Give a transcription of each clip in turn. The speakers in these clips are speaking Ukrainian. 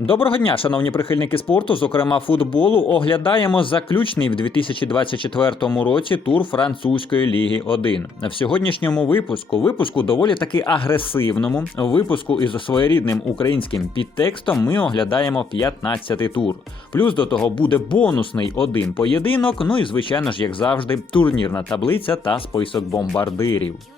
Доброго дня, шановні прихильники спорту, зокрема футболу. Оглядаємо заключний в 2024 році тур французької ліги 1. В сьогоднішньому випуску, випуску доволі таки агресивному, випуску із своєрідним українським підтекстом, ми оглядаємо 15-й тур. Плюс до того буде бонусний один поєдинок. Ну і звичайно ж, як завжди, турнірна таблиця та список бомбардирів.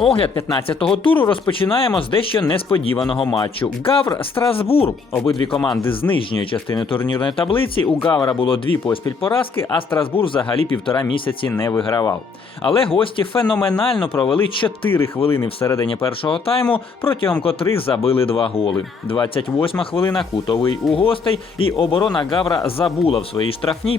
Огляд 15-го туру розпочинаємо з дещо несподіваного матчу. Гавр Страсбург. Обидві команди з нижньої частини турнірної таблиці. У Гавра було дві поспіль поразки, а Страсбург взагалі півтора місяці не вигравав. Але гості феноменально провели 4 хвилини всередині першого тайму, протягом котрих забили два голи. 28 хвилина кутовий у гостей, і оборона Гавра забула в своїй штрафній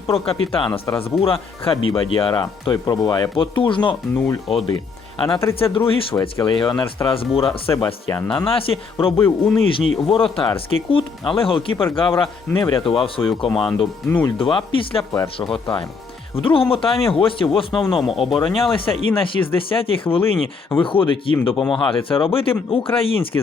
про капітана Страсбура Хабіба Діара. Той пробиває потужно 0-1. А на 32-й шведський легіонер Страсбура Себастьян Нанасі робив у нижній воротарський кут, але голкіпер Гавра не врятував свою команду 0-2 після першого тайму. В другому таймі гості в основному оборонялися, і на 60-й хвилині виходить їм допомагати це робити український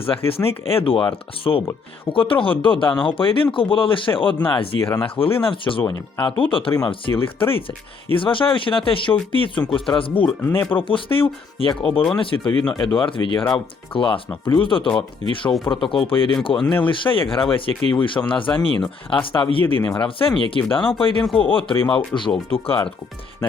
захисник Едуард Соболь, у котрого до даного поєдинку була лише одна зіграна хвилина в цьому зоні, а тут отримав цілих 30. І зважаючи на те, що в підсумку Страсбур не пропустив, як оборонець, відповідно, Едуард відіграв класно. Плюс до того війшов в протокол поєдинку не лише як гравець, який вийшов на заміну, а став єдиним гравцем, який в даному поєдинку отримав жовту картку. На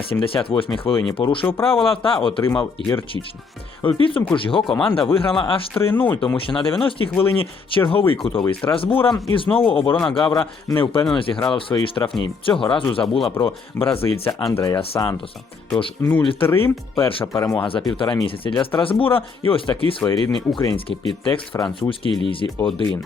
78-й хвилині порушив правила та отримав гірчичний. У підсумку ж його команда виграла аж 3-0, тому що на 90-й хвилині черговий кутовий Страсбура і знову оборона Гавра невпевнено зіграла в своїй штрафній. Цього разу забула про бразильця Андрея Сантоса. Тож 0-3 – перша перемога за півтора місяці для Страсбура, і ось такий своєрідний український підтекст французькій лізі 1.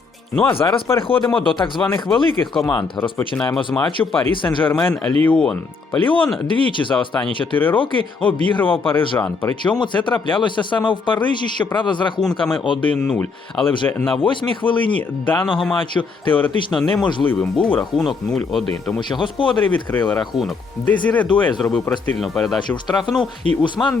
Ну а зараз переходимо до так званих великих команд. Розпочинаємо з матчу Парі Сен-Жермен Ліон. Ліон двічі за останні 4 роки обігрував парижан. Причому це траплялося саме в Парижі, щоправда, з рахунками 1-0. Але вже на восьмій хвилині даного матчу теоретично неможливим був рахунок 0-1, тому що господарі відкрили рахунок. Дезіре Дуе зробив простильну передачу в штрафну, і Усман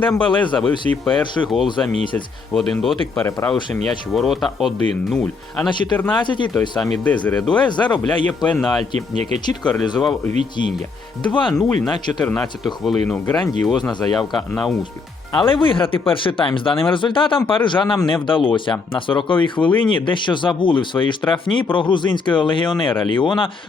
Дембеле забив свій перший гол за місяць, в один дотик переправивши м'яч ворота 1-0. А на 14 15-й той самий Дезере Дуе заробляє пенальті, яке чітко реалізував Вітіння. 2-0 на 14-ту хвилину. Грандіозна заявка на успіх. Але виграти перший тайм з даним результатом парижанам не вдалося. На 40-й хвилині дещо забули в своїй штрафній про грузинського легіонера Ліона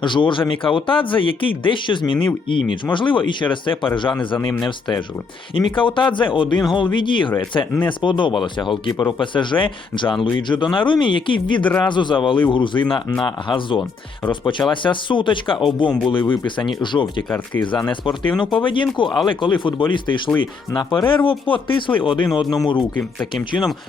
Жоржа Мікаутадзе, який дещо змінив імідж. Можливо, і через це парижани за ним не встежили. І Мікаутадзе один гол відігрує. Це не сподобалося голкіперу ПСЖ Джан Луїджі Донарумі, який відразу завалив грузина на газон. Розпочалася суточка, обом були виписані жовті картки за неспортивну поведінку, але коли футболісти йшли на перерву, потисли один одному руки. Таким чином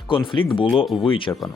конфлікт було вичерпано.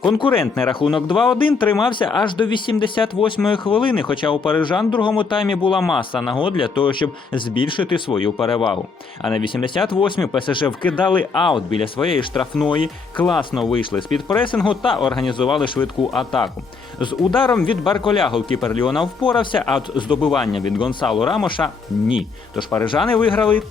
Конкурентний рахунок 2-1 тримався аж до 88-ї хвилини, хоча у парижан в другому таймі була маса нагод для того, щоб збільшити свою перевагу. А на 88-й ПСЖ вкидали аут біля своєї штрафної, класно вийшли з під пресингу та організували швидку атаку. З ударом від Барколя голкіпер Ліона впорався, а от здобивання від Гонсалу Рамоша ні. Тож парижани виграли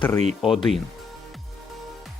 3-1.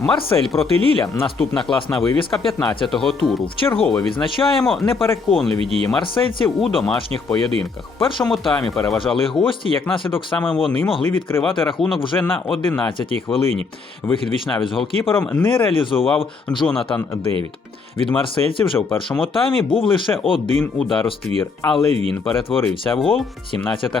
Марсель проти Ліля наступна класна вивіска 15-го туру. Вчергове відзначаємо непереконливі дії марсельців у домашніх поєдинках. В першому таймі переважали гості, як наслідок саме вони могли відкривати рахунок вже на 11-й хвилині. Вихід вічнаві з голкіпером не реалізував Джонатан Девід. Від марсельців вже в першому таймі був лише один удар у ствір, але він перетворився в гол. 17-та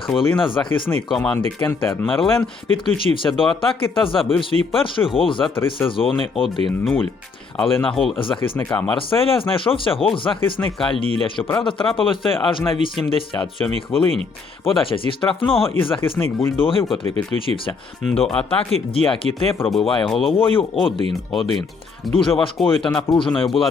хвилина захисник команди Кентерн Мерлен підключився до атаки та забив свій перший гол за три сезони 1-0. Але на гол захисника Марселя знайшовся гол захисника Ліля. Щоправда, трапилось це аж на 87-й хвилині. Подача зі штрафного і захисник бульдогів, котрий підключився до атаки, Діакіте пробиває головою 1-1. Дуже важкою та напруженою була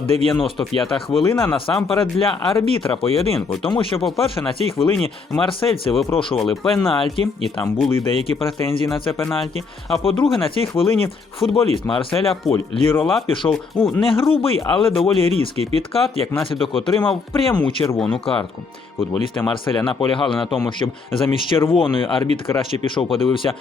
95-та хвилина насамперед для арбітра поєдинку, тому що, по-перше, на цій хвилині марсельці випрошували пенальті, і там були деякі претензії на це пенальті. А по-друге, на цій хвилині футболіст Марселя Поль Лірола пішов у не грубий, але доволі різкий підкат, як наслідок отримав пряму червону картку. Футболісти Марселя наполягали на тому, щоб замість червоної арбіт краще пішов, подивився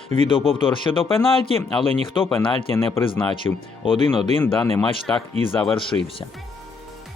відеоповтор щодо пенальті, але ніхто пенальті не призначив. 1-1 даний матч так і завершився.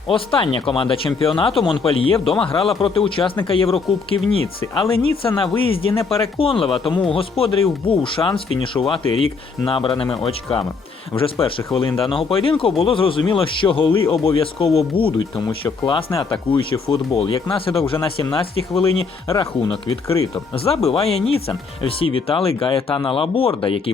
Остання команда чемпіонату Монпельє вдома грала проти учасника Єврокубків Ніцци, але Ніцца на виїзді не переконлива, тому у господарів був шанс фінішувати рік набраними очками. Вже з перших хвилин даного поєдинку було зрозуміло, що голи обов'язково будуть, тому що класний атакуючий футбол. Як наслідок, вже на 17-й хвилині рахунок відкрито. Забиває Ніцен. Всі вітали Гаетана Лаборда, який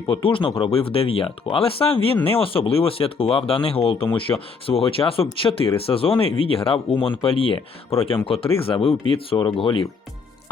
потужно пробив дев'ятку. Але сам він не особливо святкував даний гол, тому що свого часу 4 сезони відіграв у Монпельє, протягом котрих забив під 40 голів.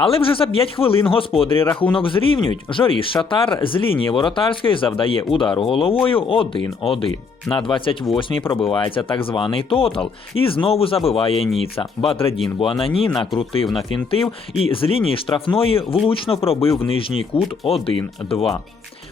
Але вже за 5 хвилин господарі рахунок зрівнюють. Жоріш Шатар з лінії воротарської завдає удару головою 1-1. На 28-й пробивається так званий тотал і знову забиває Ніца. Бадредін Буанані накрутив на фінтив і з лінії штрафної влучно пробив в нижній кут 1-2.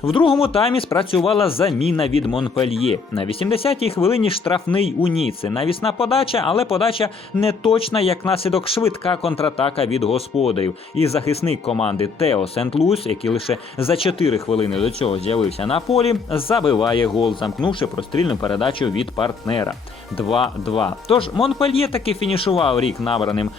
В другому таймі спрацювала заміна від Монпельє. На 80-й хвилині штрафний у Ніци. Навісна подача, але подача не точна, як наслідок швидка контратака від господарів. І захисник команди Тео Сент-Луіс, який лише за 4 хвилини до цього з'явився на полі, забиває гол, замкнувши прострільну передачу від партнера. 2-2. Тож Монпельє таки фінішував рік набраним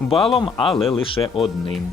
балом, але лише одним.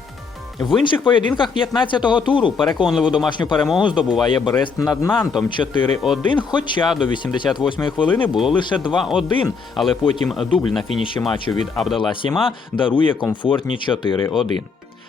В інших поєдинках 15-го туру переконливу домашню перемогу здобуває Брест над Нантом 4-1, хоча до 88-ї хвилини було лише 2-1, але потім дубль на фініші матчу від Абдала Сіма дарує комфортні 4-1.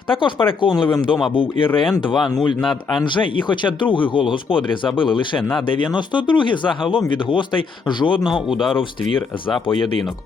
Також переконливим дома був Ірен 2-0 над Анже, і хоча другий гол господарі забили лише на 92-й, загалом від гостей жодного удару в ствір за поєдинок.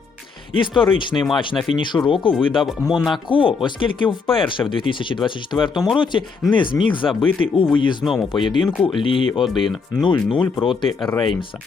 Історичний матч на фінішу року видав Монако, оскільки вперше в 2024 році не зміг забити у виїзному поєдинку Ліги 1 0-0 проти Реймса.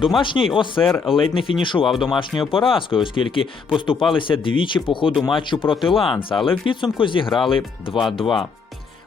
Домашній Осер ледь не фінішував домашньою поразкою, оскільки поступалися двічі по ходу матчу проти Ланса, але в підсумку зіграли 2-2.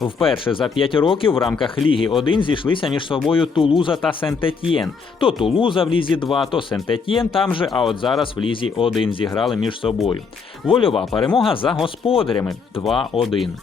Вперше за 5 років в рамках Ліги 1 зійшлися між собою Тулуза та Сентетьєн. То Тулуза в Лізі 2, то Сентетьєн там же, а от зараз в Лізі 1 зіграли між собою. Вольова перемога за господарями 2-1.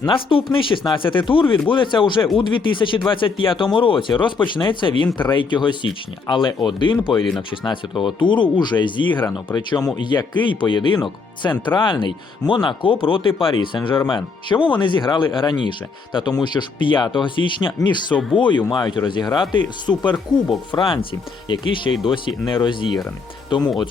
Наступний 16-й тур відбудеться уже у 2025 році. Розпочнеться він 3 січня. Але один поєдинок 16-го туру уже зіграно. Причому який поєдинок? Центральний Монако проти Парі Сен-Жермен. Чому вони зіграли раніше? Та тому, що ж 5 січня між собою мають розіграти суперкубок Франції, який ще й досі не розіграний. Тому, от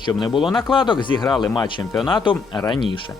щоб не було накладок, зіграли матч чемпіонату раніше.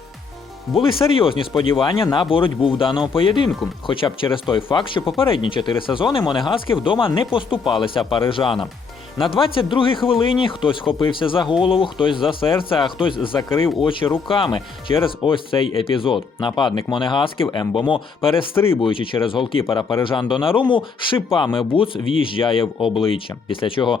Були серйозні сподівання на боротьбу в даному поєдинку, хоча б через той факт, що попередні чотири сезони монегаски вдома не поступалися парижанам. На 22-й хвилині хтось схопився за голову, хтось за серце, а хтось закрив очі руками через ось цей епізод. Нападник монегасків Ембомо, перестрибуючи через голкіпера парижан Донаруму, шипами буц в'їжджає в обличчя. Після чого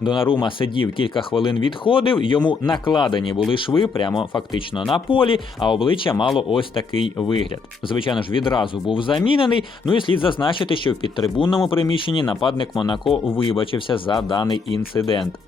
Донарума сидів кілька хвилин відходив, йому накладені були шви прямо фактично на полі, а обличчя мало ось такий вигляд. Звичайно ж, відразу був замінений. Ну і слід зазначити, що в підтрибунному приміщенні нападник Монако вибачився за даний інцидент інцидент.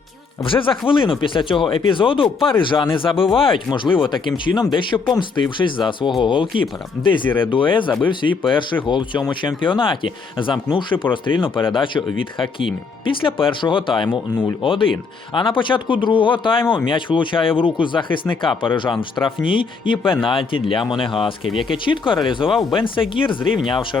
Вже за хвилину після цього епізоду парижани забивають, можливо, таким чином дещо помстившись за свого голкіпера. Дезіре Дуе забив свій перший гол в цьому чемпіонаті, замкнувши прострільну передачу від Хакімів. Після першого тайму 0-1. А на початку другого тайму м'яч влучає в руку захисника парижан в штрафній і пенальті для Монегасків, яке чітко реалізував Бен Сегір, зрівнявши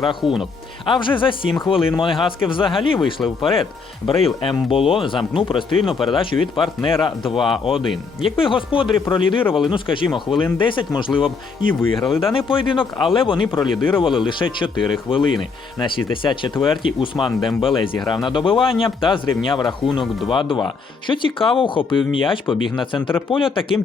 рахунок. А вже за 7 хвилин Монегаски взагалі вийшли вперед. Брейл Емболо замкнув прострільну передачу від партнера 2-1. Якби господарі пролідирували, ну скажімо, хвилин 10, можливо б і виграли даний поєдинок, але вони пролідирували лише 4 хвилини. На 64-й Усман Дембеле зіграв на добивання та зрівняв рахунок 2-2. Що цікаво, вхопив м'яч, побіг на центр поля, таким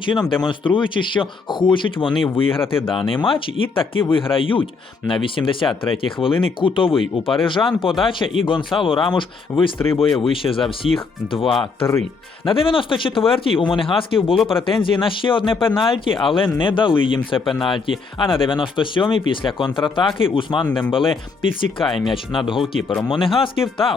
чином демонструючи, що хочуть вони виграти даний матч і таки виграють. На 83-й хвилини кутовий у парижан подача і Гонсало Рамуш вистрибує вище за всіх 2-3. На 94-й у Монегасків було претензії на ще одне пенальті, але не дали їм це пенальті. А на 97-й після контратаки Усман Дембеле підсікає м'яч над голкіпером Монегасків та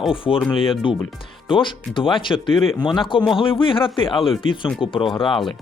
оформлює дубль. Тож 2-4 Монако могли виграти, але в підсумку програли.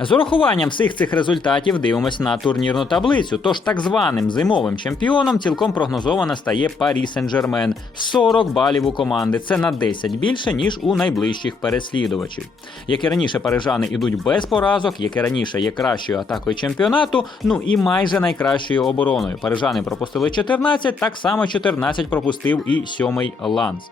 З урахуванням всіх цих результатів дивимось на турнірну таблицю. Тож так званим зимовим чемпіоном цілком прогнозовано стає Парі Сен-Жермен. 40 балів у команди. Це на 10 більше, ніж у найближчих переслідувачів. Як і раніше, парижани ідуть без поразок, як і раніше є кращою атакою чемпіонату, ну і майже найкращою обороною. Парижани пропустили 14, так само 14 пропустив і сьомий Ланс.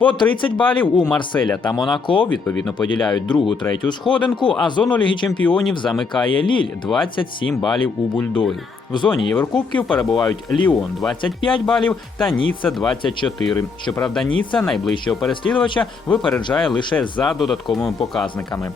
По 30 балів у Марселя та Монако відповідно поділяють другу третю сходинку, а зону Ліги Чемпіонів замикає Ліль 27 балів у бульдогів. В зоні Єврокубків перебувають Ліон 25 балів та Ніцца 24. Щоправда, Ніцца найближчого переслідувача випереджає лише за додатковими показниками.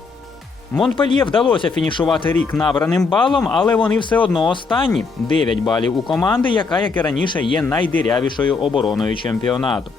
Монпельє вдалося фінішувати рік набраним балом, але вони все одно останні 9 балів у команди, яка, як і раніше, є найдирявішою обороною чемпіонату.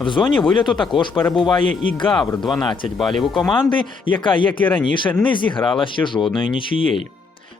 В зоні виліту також перебуває і Гавр 12 балів у команди, яка, як і раніше, не зіграла ще жодної нічієї.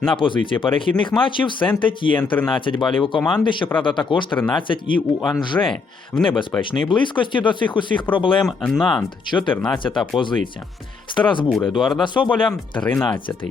На позиції перехідних матчів Сент-Етьєн 13 балів у команди, щоправда, також 13 і у Анже. В небезпечній близькості до цих усіх проблем Нант 14 позиція. Страсбур Едуарда Соболя 13.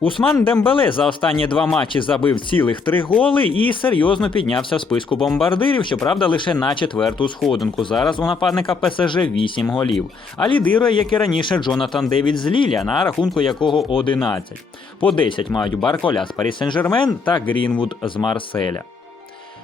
Усман Дембеле за останні два матчі забив цілих три голи і серйозно піднявся в списку бомбардирів, щоправда, лише на четверту сходинку. Зараз у нападника ПСЖ 8 голів. А лідирує, як і раніше, Джонатан Девід з Ліля, на рахунку якого 11. По 10 мають Барколя з Парі Сен-Жермен та Грінвуд з Марселя.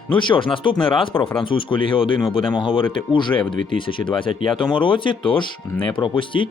Ну що ж, наступний раз про французьку Лігу 1 ми будемо говорити уже в 2025 році, тож не пропустіть.